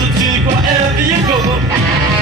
with you wherever you go.